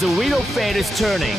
The wheel of fate is turning.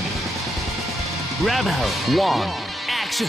Grab Rebel 1. Action.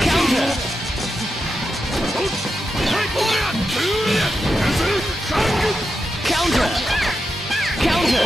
Counter. Counter. Counter.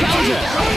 Counter.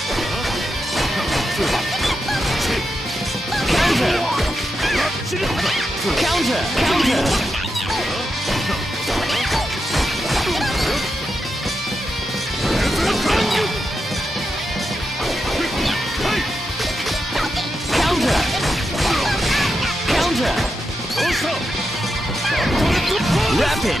Rapid.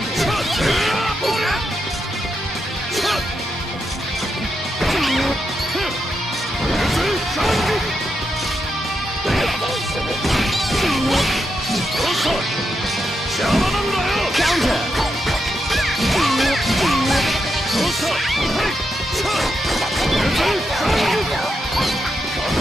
Counter.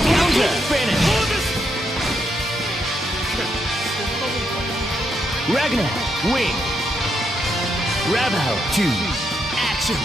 Counter. Finish. Ragna. Win. Grab out. Two. Action.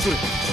Three.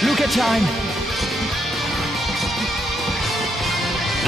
Look at time.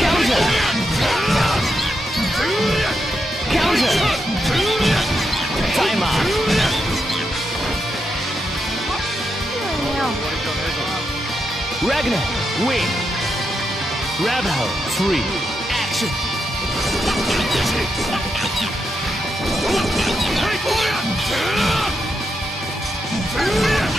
Counter. Counter. Time out. Ragna, win. Rebel 3. Action.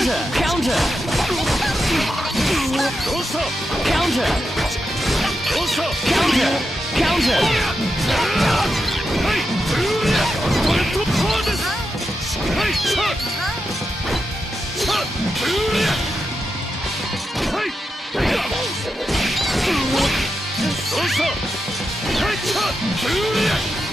Counter. Counter. Counter. Counter. Counter.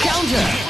Counter.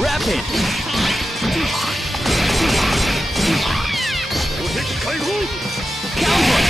Rapid. Counter.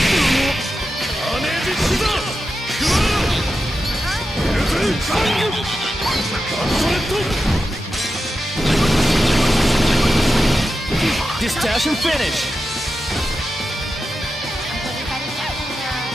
Distortion finish.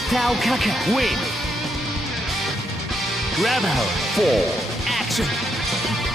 Taokaka win. Grab out. Four. Action.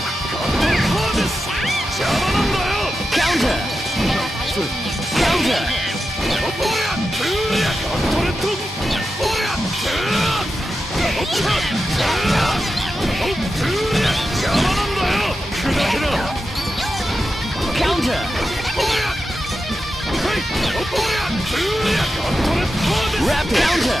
Rapid. Counter.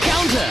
Counter.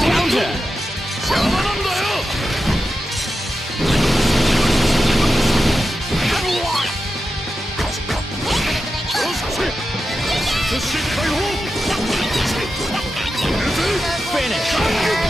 Counter. finish.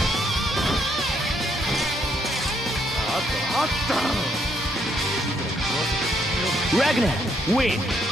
Ragna, win!